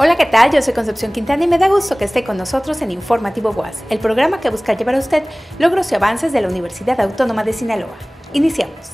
Hola, ¿qué tal? Yo soy Concepción Quintana y me da gusto que esté con nosotros en Informativo UAS, el programa que busca llevar a usted logros y avances de la Universidad Autónoma de Sinaloa. Iniciamos.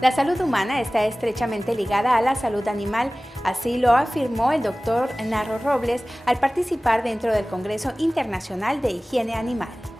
La salud humana está estrechamente ligada a la salud animal, así lo afirmó el doctor Narro Robles al participar dentro del Congreso Internacional de Higiene Animal.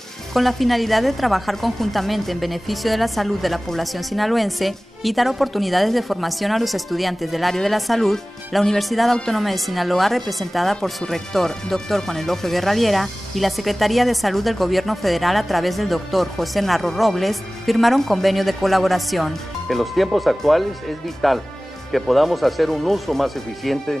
Con la finalidad de trabajar conjuntamente en beneficio de la salud de la población sinaloense y dar oportunidades de formación a los estudiantes del área de la salud, la Universidad Autónoma de Sinaloa, representada por su rector, doctor Juan Elogio Guerraliera, y la Secretaría de Salud del Gobierno Federal a través del doctor José Narro Robles, firmaron convenio de colaboración. En los tiempos actuales es vital que podamos hacer un uso más eficiente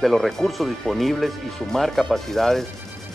de los recursos disponibles y sumar capacidades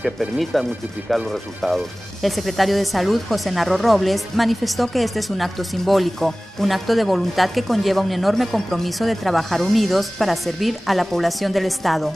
que permitan multiplicar los resultados. El secretario de Salud, José Narro Robles, manifestó que este es un acto simbólico, un acto de voluntad que conlleva un enorme compromiso de trabajar unidos para servir a la población del Estado.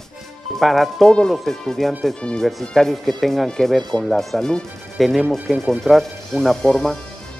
Para todos los estudiantes universitarios que tengan que ver con la salud, tenemos que encontrar una forma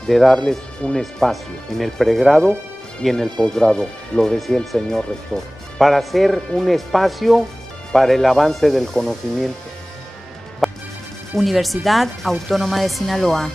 de darles un espacio en el pregrado y en el posgrado, lo decía el señor rector, para hacer un espacio para el avance del conocimiento Universidad Autónoma de Sinaloa.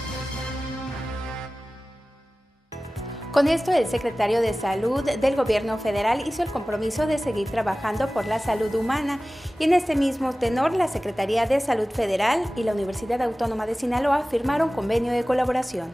Con esto, el secretario de Salud del Gobierno Federal hizo el compromiso de seguir trabajando por la salud humana y en este mismo tenor, la Secretaría de Salud Federal y la Universidad Autónoma de Sinaloa firmaron convenio de colaboración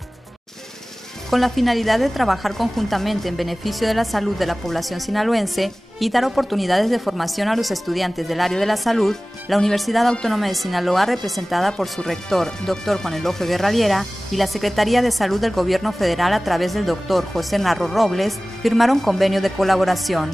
con la finalidad de trabajar conjuntamente en beneficio de la salud de la población sinaloense y dar oportunidades de formación a los estudiantes del área de la salud, la Universidad Autónoma de Sinaloa, representada por su rector, doctor Juan Elogio Guerraliera, y la Secretaría de Salud del Gobierno Federal a través del doctor José Narro Robles, firmaron convenio de colaboración.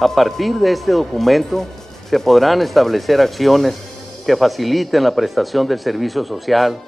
A partir de este documento se podrán establecer acciones que faciliten la prestación del servicio social,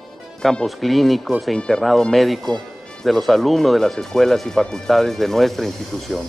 campos clínicos e internado médico, de los alumnos de las escuelas y facultades de nuestra institución.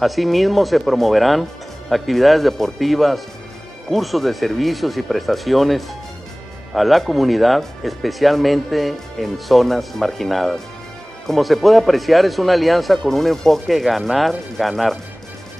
Asimismo, se promoverán actividades deportivas, cursos de servicios y prestaciones a la comunidad, especialmente en zonas marginadas. Como se puede apreciar, es una alianza con un enfoque ganar-ganar,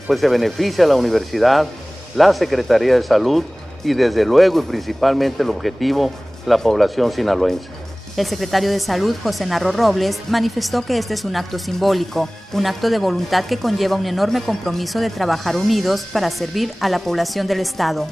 pues se beneficia a la universidad, la Secretaría de Salud y desde luego y principalmente el objetivo, la población sinaloense. El secretario de Salud, José Narro Robles, manifestó que este es un acto simbólico, un acto de voluntad que conlleva un enorme compromiso de trabajar unidos para servir a la población del Estado.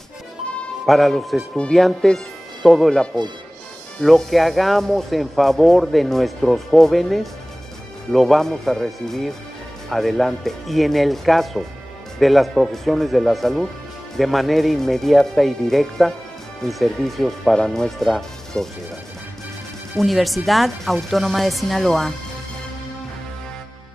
Para los estudiantes, todo el apoyo. Lo que hagamos en favor de nuestros jóvenes, lo vamos a recibir adelante. Y en el caso de las profesiones de la salud, de manera inmediata y directa en servicios para nuestra sociedad. Universidad Autónoma de Sinaloa.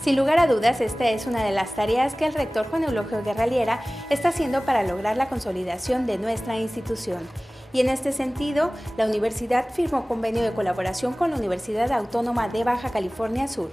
Sin lugar a dudas, esta es una de las tareas que el rector Juan Eulogio Guerraliera está haciendo para lograr la consolidación de nuestra institución. Y en este sentido, la universidad firmó convenio de colaboración con la Universidad Autónoma de Baja California Sur.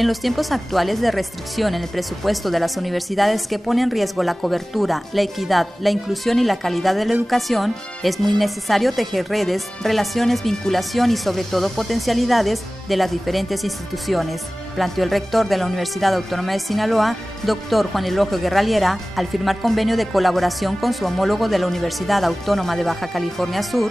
En los tiempos actuales de restricción en el presupuesto de las universidades que pone en riesgo la cobertura, la equidad, la inclusión y la calidad de la educación, es muy necesario tejer redes, relaciones, vinculación y sobre todo potencialidades de las diferentes instituciones, planteó el rector de la Universidad Autónoma de Sinaloa, doctor Juan Elogio Guerraliera, al firmar convenio de colaboración con su homólogo de la Universidad Autónoma de Baja California Sur,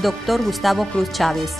doctor Gustavo Cruz Chávez.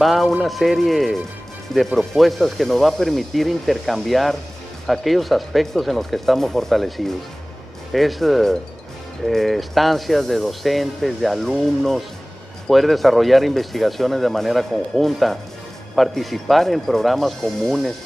Va una serie de propuestas que nos va a permitir intercambiar aquellos aspectos en los que estamos fortalecidos. Es eh, eh, estancias de docentes, de alumnos, poder desarrollar investigaciones de manera conjunta, participar en programas comunes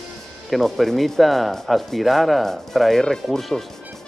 que nos permita aspirar a traer recursos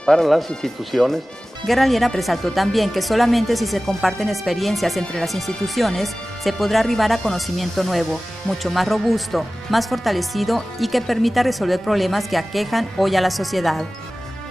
para las instituciones Guerraliera resaltó también que solamente si se comparten experiencias entre las instituciones se podrá arribar a conocimiento nuevo, mucho más robusto, más fortalecido y que permita resolver problemas que aquejan hoy a la sociedad.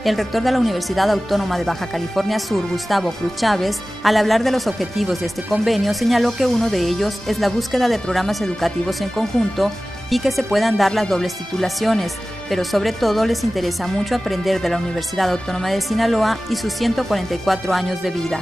El rector de la Universidad Autónoma de Baja California Sur, Gustavo Cruz Chávez, al hablar de los objetivos de este convenio, señaló que uno de ellos es la búsqueda de programas educativos en conjunto y que se puedan dar las dobles titulaciones, pero sobre todo les interesa mucho aprender de la Universidad Autónoma de Sinaloa y sus 144 años de vida.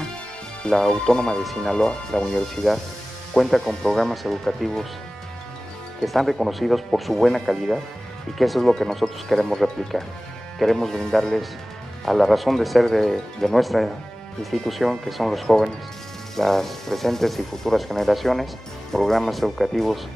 La Autónoma de Sinaloa, la universidad, cuenta con programas educativos que están reconocidos por su buena calidad y que eso es lo que nosotros queremos replicar. Queremos brindarles a la razón de ser de, nuestra institución, que son los jóvenes, las presentes y futuras generaciones, programas educativos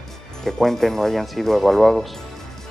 que cuenten o hayan sido evaluados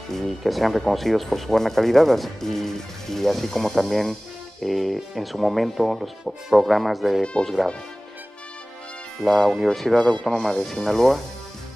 y que sean reconocidos por su buena calidad y, así como también eh, en su momento los programas de posgrado. La Universidad Autónoma de Sinaloa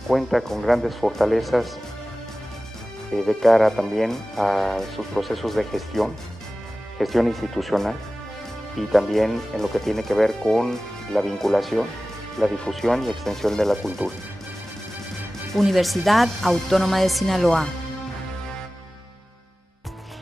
cuenta con grandes fortalezas eh, de cara también a sus procesos de gestión, gestión institucional y también en lo que tiene que ver con la vinculación, la difusión y extensión de la cultura. Universidad Autónoma de Sinaloa.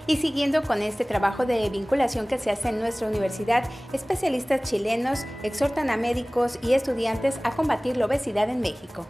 Y siguiendo con este trabajo de vinculación que se hace en nuestra universidad, especialistas chilenos exhortan a médicos y estudiantes a combatir la obesidad en México.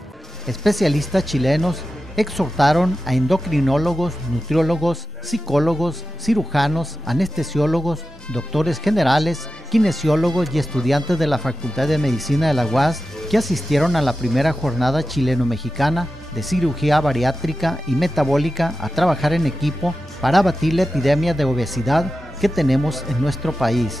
Especialistas chilenos exhortaron a endocrinólogos, nutriólogos, psicólogos, cirujanos, anestesiólogos, doctores generales, kinesiólogos y estudiantes de la Facultad de Medicina de la UAS que asistieron a la primera jornada chileno-mexicana de cirugía bariátrica y metabólica a trabajar en equipo para abatir la epidemia de obesidad que tenemos en nuestro país.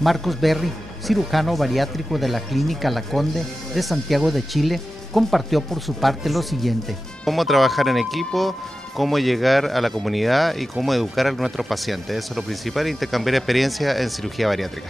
Marcos Berry, cirujano bariátrico de la Clínica La Conde de Santiago de Chile, compartió por su parte lo siguiente. Cómo trabajar en equipo, cómo llegar a la comunidad y cómo educar a nuestros pacientes. Eso es lo principal, intercambiar experiencia en cirugía bariátrica.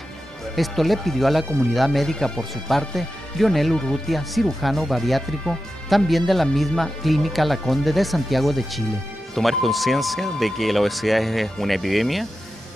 Esto le pidió a la comunidad médica por su parte Lionel Urrutia, cirujano bariátrico, también de la misma Clínica La Conde de Santiago de Chile. Tomar conciencia de que la obesidad es una epidemia,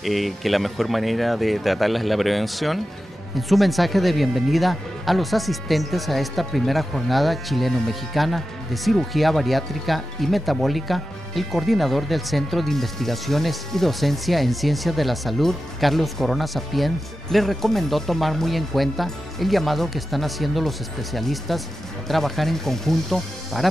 eh, que la mejor manera de tratarla es la prevención en su mensaje de bienvenida a los asistentes a esta primera jornada chileno-mexicana de cirugía bariátrica y metabólica, el coordinador del Centro de Investigaciones y Docencia en Ciencias de la Salud, Carlos Corona Sapien, le recomendó tomar muy en cuenta el llamado que están haciendo los especialistas a trabajar en conjunto para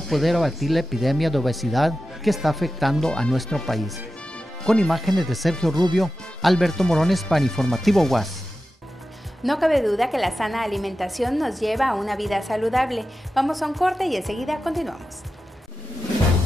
poder abatir la epidemia de obesidad que está afectando a nuestro país. Con imágenes de Sergio Rubio, Alberto Morones para Informativo UAS. No cabe duda que la sana alimentación nos lleva a una vida saludable. Vamos a un corte y enseguida continuamos.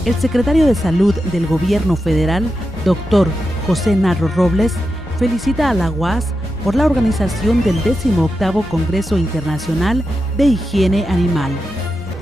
El secretario de Salud del Gobierno Federal, doctor José Narro Robles, felicita a la UAS por la organización del 18 Congreso Internacional de Higiene Animal.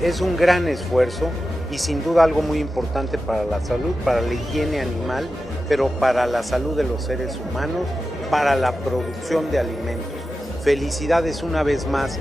Es un gran esfuerzo y sin duda algo muy importante para la salud, para la higiene animal, pero para la salud de los seres humanos, para la producción de alimentos. Felicidades una vez más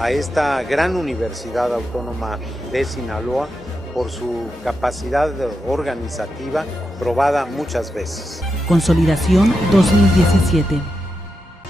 a esta gran Universidad Autónoma de Sinaloa por su capacidad organizativa probada muchas veces. Consolidación 2017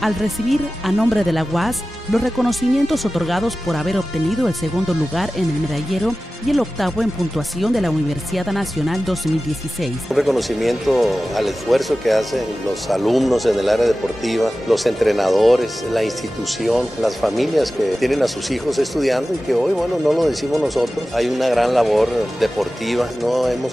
al recibir a nombre de la UAS los reconocimientos otorgados por haber obtenido el segundo lugar en el medallero y el octavo en puntuación de la Universidad Nacional 2016. Un reconocimiento al esfuerzo que hacen los alumnos en el área deportiva, los entrenadores, la institución, las familias que tienen a sus hijos estudiando y que hoy, bueno, no lo decimos nosotros, hay una gran labor deportiva, no hemos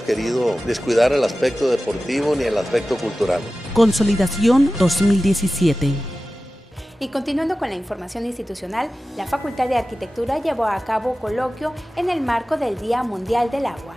querido descuidar el aspecto deportivo ni el aspecto cultural. Consolidación 2017. Y continuando con la información institucional, la Facultad de Arquitectura llevó a cabo coloquio en el marco del Día Mundial del Agua.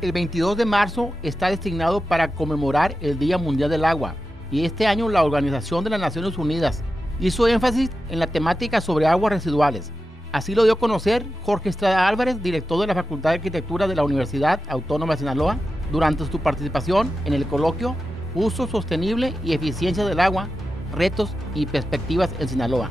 El 22 de marzo está destinado para conmemorar el Día Mundial del Agua y este año la Organización de las Naciones Unidas hizo énfasis en la temática sobre aguas residuales. Así lo dio a conocer Jorge Estrada Álvarez, director de la Facultad de Arquitectura de la Universidad Autónoma de Sinaloa, durante su participación en el coloquio Uso Sostenible y Eficiencia del Agua retos y perspectivas en Sinaloa.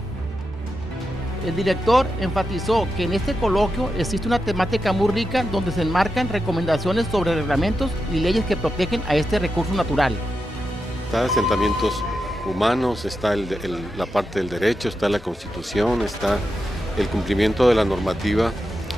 El director enfatizó que en este coloquio existe una temática muy rica donde se enmarcan recomendaciones sobre reglamentos y leyes que protegen a este recurso natural. Está asentamientos humanos, está la parte del derecho, está la constitución, está el cumplimiento de la normativa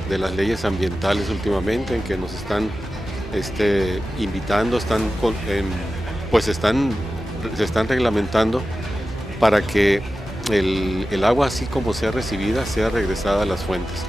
de las leyes ambientales últimamente en que nos están este, invitando, están pues están, se están reglamentando para que el, agua, así como sea recibida, sea regresada a las fuentes.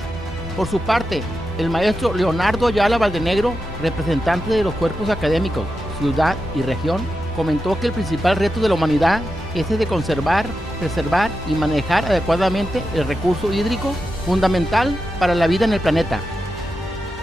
Por su parte, el maestro Leonardo Ayala Valdenegro, representante de los cuerpos académicos, ciudad y región, comentó que el principal reto de la humanidad es el de conservar, preservar y manejar adecuadamente el recurso hídrico fundamental para la vida en el planeta.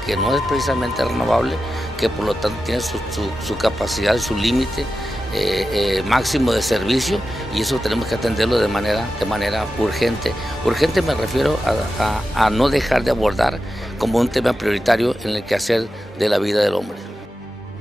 Que no es precisamente renovable, que por lo tanto tiene su, su, capacidad, su límite eh, eh, máximo de servicio y eso tenemos que atenderlo de manera, de manera urgente. Urgente me refiero a, a no dejar de abordar como un tema prioritario en el quehacer de la vida del hombre.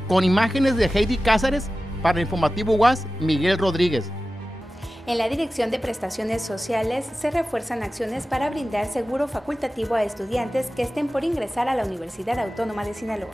Con imágenes de Heidi Cázares, para Informativo UAS, Miguel Rodríguez. En la Dirección de Prestaciones Sociales se refuerzan acciones para brindar seguro facultativo a estudiantes que estén por ingresar a la Universidad Autónoma de Sinaloa.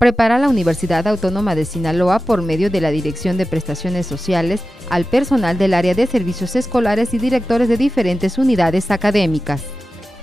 Prepara la Universidad Autónoma de Sinaloa por medio de la Dirección de Prestaciones Sociales al personal del área de servicios escolares y directores de diferentes unidades académicas.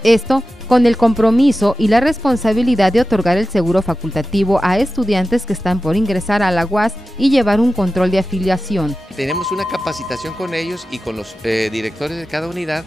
Esto con el compromiso y la responsabilidad de otorgar el seguro facultativo a estudiantes que están por ingresar a la UAS y llevar un control de afiliación. Tenemos una capacitación con ellos y con los eh, directores de cada unidad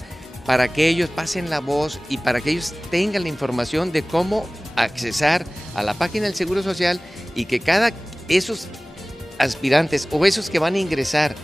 para que ellos pasen la voz y para que ellos tengan la información de cómo accesar a la página del Seguro Social y que cada esos aspirantes o esos que van a ingresar,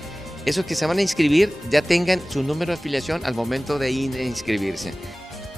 esos que se van a inscribir, ya tengan su número de afiliación al momento de inscribirse.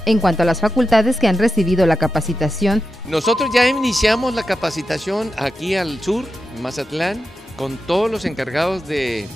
En cuanto a las facultades que han recibido la capacitación, nosotros ya iniciamos la capacitación aquí al sur, Mazatlán, con todos los encargados de,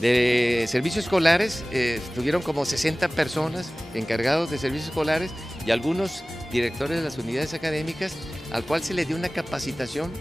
servicios escolares. Eh, estuvieron como 60 personas encargados de servicios escolares y algunos directores de las unidades académicas, al cual se les dio una capacitación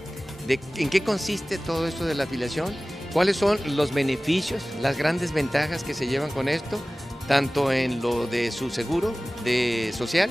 de en qué consiste todo esto de la afiliación, cuáles son los beneficios, las grandes ventajas que se llevan con esto, tanto en lo de su seguro de social,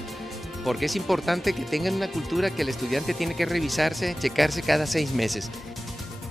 porque es importante que tengan una cultura que el estudiante tiene que revisarse, checarse cada seis meses.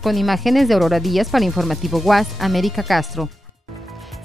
Con imágenes de Aurora Díaz para Informativo WAS, América Castro.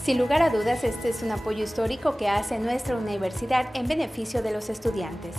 Sin lugar a dudas, este es un apoyo histórico que hace nuestra universidad en beneficio de los estudiantes.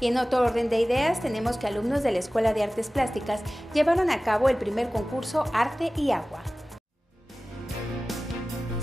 Y en otro orden de ideas, tenemos que alumnos de la Escuela de Artes Plásticas llevaron a cabo el primer concurso Arte y Agua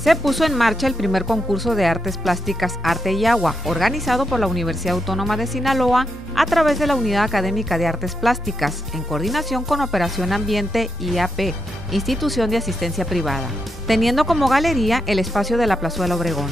se puso en marcha el primer concurso de artes plásticas Arte y Agua, organizado por la Universidad Autónoma de Sinaloa a través de la Unidad Académica de Artes Plásticas, en coordinación con Operación Ambiente IAP, Institución de Asistencia Privada, teniendo como galería el espacio de la Plazuela Obregón.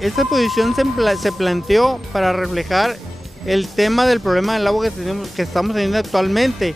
Esta posición se, planteó para reflejar el tema del problema del agua que, tenemos, que estamos teniendo actualmente,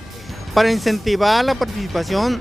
para incentivar la participación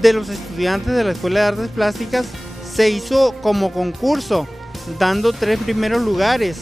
de los estudiantes de la Escuela de Artes Plásticas se hizo como concurso, dando tres primeros lugares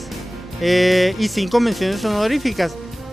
eh, y cinco menciones honoríficas.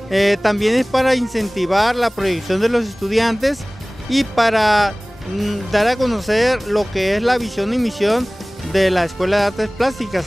Eh, también es para incentivar la proyección de los estudiantes y para mm, dar a conocer lo que es la visión y misión de la Escuela de Artes Plásticas.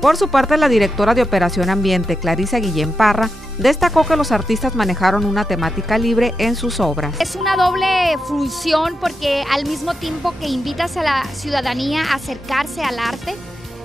Por su parte, la directora de Operación Ambiente, Clarisa Guillén Parra, destacó que los artistas manejaron una temática libre en sus obras. Es una doble función porque al mismo tiempo que invitas a la ciudadanía a acercarse al arte,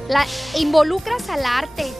la, involucras al arte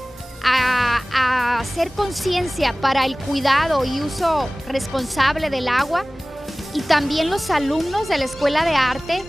a, a hacer conciencia para el cuidado y uso responsable del agua y también los alumnos de la Escuela de Arte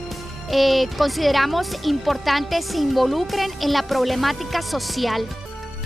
eh, consideramos importante se involucren en la problemática social.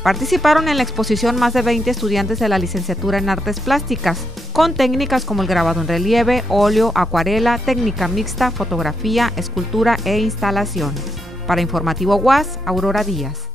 Participaron en la exposición más de 20 estudiantes de la licenciatura en artes plásticas, con técnicas como el grabado en relieve, óleo, acuarela, técnica mixta, fotografía, escultura e instalación. Para Informativo UAS, Aurora Díaz.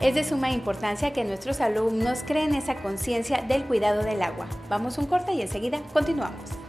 Es de suma importancia que nuestros alumnos creen esa conciencia del cuidado del agua. Vamos un corte y enseguida continuamos.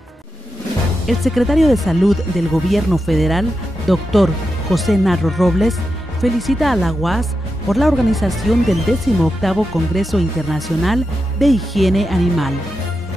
El secretario de Salud del Gobierno Federal, doctor José Narro Robles, felicita a la UAS por la organización del 18 Congreso Internacional de Higiene Animal.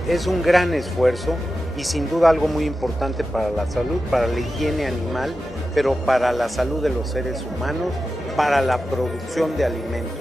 Es un gran esfuerzo y sin duda algo muy importante para la salud, para la higiene animal, pero para la salud de los seres humanos, para la producción de alimentos.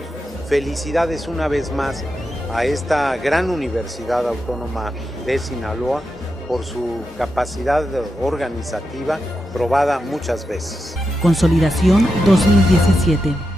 Felicidades una vez más a esta gran Universidad Autónoma de Sinaloa por su capacidad organizativa probada muchas veces. Consolidación 2017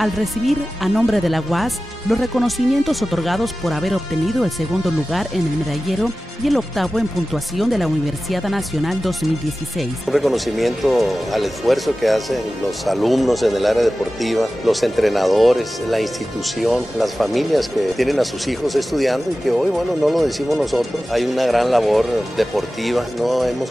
al recibir a nombre de la UAS los reconocimientos otorgados por haber obtenido el segundo lugar en el medallero y el octavo en puntuación de la Universidad Nacional 2016. Un reconocimiento al esfuerzo que hacen los alumnos en el área deportiva, los entrenadores, la institución, las familias que tienen a sus hijos estudiando y que hoy, bueno, no lo decimos nosotros, hay una gran labor deportiva, no hemos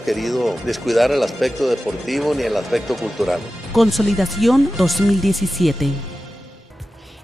querido descuidar el aspecto deportivo ni el aspecto cultural. Consolidación 2017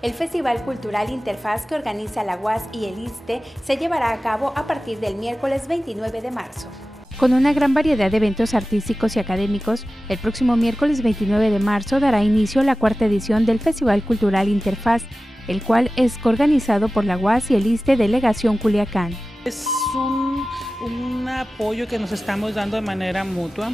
El Festival Cultural Interfaz que organiza la UAS y el ISTE se llevará a cabo a partir del miércoles 29 de marzo. Con una gran variedad de eventos artísticos y académicos, el próximo miércoles 29 de marzo dará inicio la cuarta edición del Festival Cultural Interfaz, el cual es coorganizado por la UAS y el ISTE Delegación Culiacán. Es un, apoyo que nos estamos dando de manera mutua,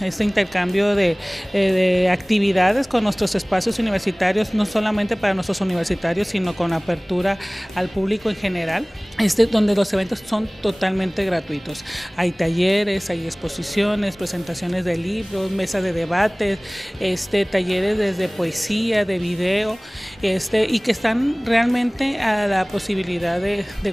este intercambio de, eh, de, actividades con nuestros espacios universitarios, no solamente para nuestros universitarios, sino con apertura al público en general, este, donde los eventos son totalmente gratuitos. Hay talleres, hay exposiciones, presentaciones de libros, mesas de debate, este, talleres desde poesía, de video, este, y que están realmente a la posibilidad de, de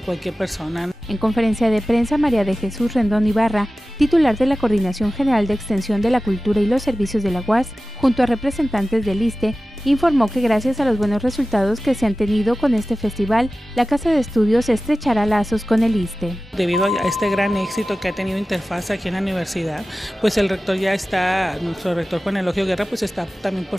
cualquier persona. En conferencia de prensa, María de Jesús Rendón Ibarra, titular de la Coordinación General de Extensión de la Cultura y los Servicios de la UAS, junto a representantes del ISTE, informó que gracias a los buenos resultados que se han tenido con este festival, la Casa de Estudios estrechará lazos con el ISTE. Debido a este gran éxito que ha tenido Interfaz aquí en la universidad, pues el rector ya está, nuestro rector Juan Elogio Guerra, pues está también por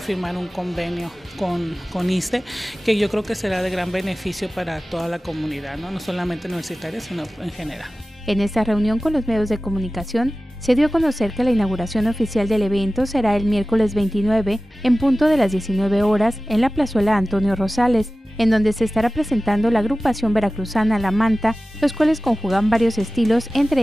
firmar un convenio con, con ISTE, que yo creo que será de gran beneficio para toda la comunidad, no, no solamente universitaria, sino en general. En esta reunión con los medios de comunicación, se dio a conocer que la inauguración oficial del evento será el miércoles 29 en punto de las 19 horas en la plazuela Antonio Rosales, en donde se estará presentando la agrupación veracruzana La Manta, los cuales conjugan varios estilos, entre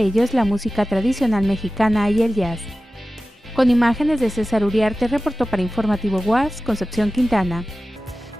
ellos la música tradicional mexicana y el jazz. Con imágenes de César Uriarte, reportó para Informativo UAS, Concepción Quintana.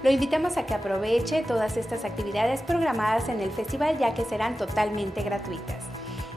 Lo invitamos a que aproveche todas estas actividades programadas en el festival ya que serán totalmente gratuitas.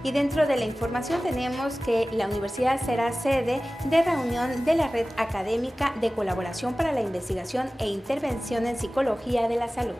Y dentro de la información tenemos que la universidad será sede de reunión de la Red Académica de Colaboración para la Investigación e Intervención en Psicología de la Salud.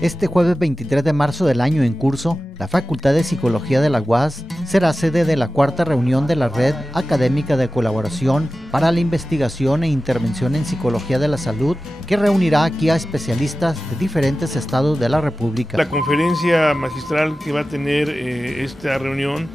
Este jueves 23 de marzo del año en curso, la Facultad de Psicología de la UAS será sede de la cuarta reunión de la Red Académica de Colaboración para la Investigación e Intervención en Psicología de la Salud, que reunirá aquí a especialistas de diferentes estados de la República. La conferencia magistral que va a tener eh, esta reunión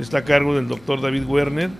está a cargo del doctor David Werner,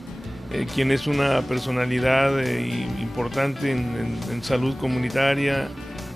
eh, quien es una personalidad eh, importante en salud comunitaria,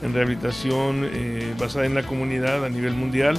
en rehabilitación eh, basada en la comunidad a nivel mundial.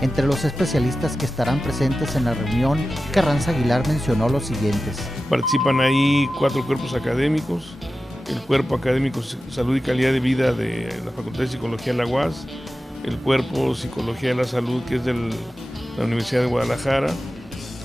Entre los especialistas que estarán presentes en la reunión, Carranza Aguilar mencionó los siguientes. Participan ahí cuatro cuerpos académicos, el Cuerpo Académico Salud y Calidad de Vida de la Facultad de Psicología de la UAS, el Cuerpo Psicología de la Salud que es de la Universidad de Guadalajara,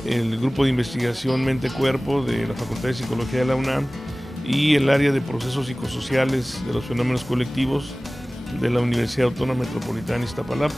el Grupo de Investigación Mente-Cuerpo de la Facultad de Psicología de la UNAM y el área de procesos psicosociales de los fenómenos colectivos de la Universidad Autónoma Metropolitana Iztapalapa.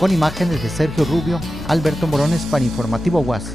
Con imágenes de Sergio Rubio, Alberto Morones para Informativo UAS.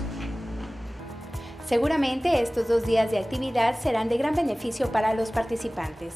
Seguramente estos dos días de actividad serán de gran beneficio para los participantes.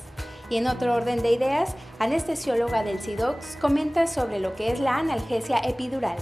Y en otro orden de ideas, anestesióloga del CIDOX comenta sobre lo que es la analgesia epidural.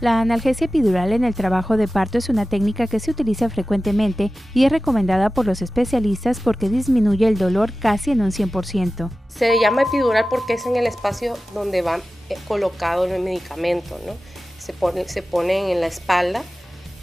La analgesia epidural en el trabajo de parto es una técnica que se utiliza frecuentemente y es recomendada por los especialistas porque disminuye el dolor casi en un 100%. Se llama epidural porque es en el espacio donde va eh, colocado el medicamento, ¿no? Se pone, se pone en la espalda.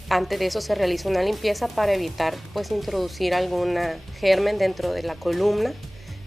Antes de eso se realiza una limpieza para evitar pues introducir alguna germen dentro de la columna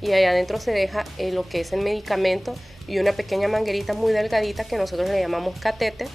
y allá adentro se deja eh, lo que es el medicamento y una pequeña manguerita muy delgadita que nosotros le llamamos catete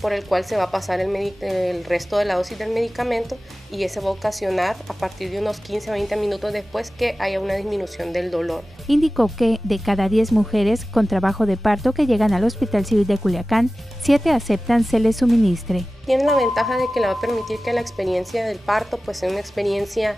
por el cual se va a pasar el, el, resto de la dosis del medicamento y ese va a ocasionar a partir de unos 15 o 20 minutos después que haya una disminución del dolor. Indicó que de cada 10 mujeres con trabajo de parto que llegan al Hospital Civil de Culiacán, 7 aceptan se les suministre. Tiene la ventaja de que le va a permitir que la experiencia del parto pues sea una experiencia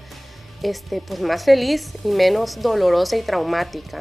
este, pues más feliz y menos dolorosa y traumática.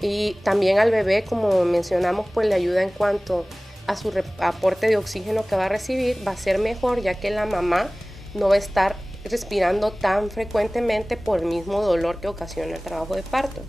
Y también al bebé, como mencionamos, pues le ayuda en cuanto a su aporte de oxígeno que va a recibir va a ser mejor ya que la mamá no va a estar respirando tan frecuentemente por el mismo dolor que ocasiona el trabajo de parto.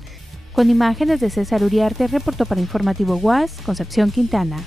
Con imágenes de César Uriarte, reportó para Informativo UAS, Concepción Quintana.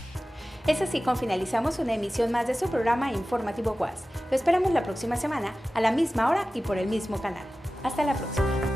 Es así como finalizamos una emisión más de su programa Informativo UAS. Lo esperamos la próxima semana, a la misma hora y por el mismo canal. Hasta la próxima.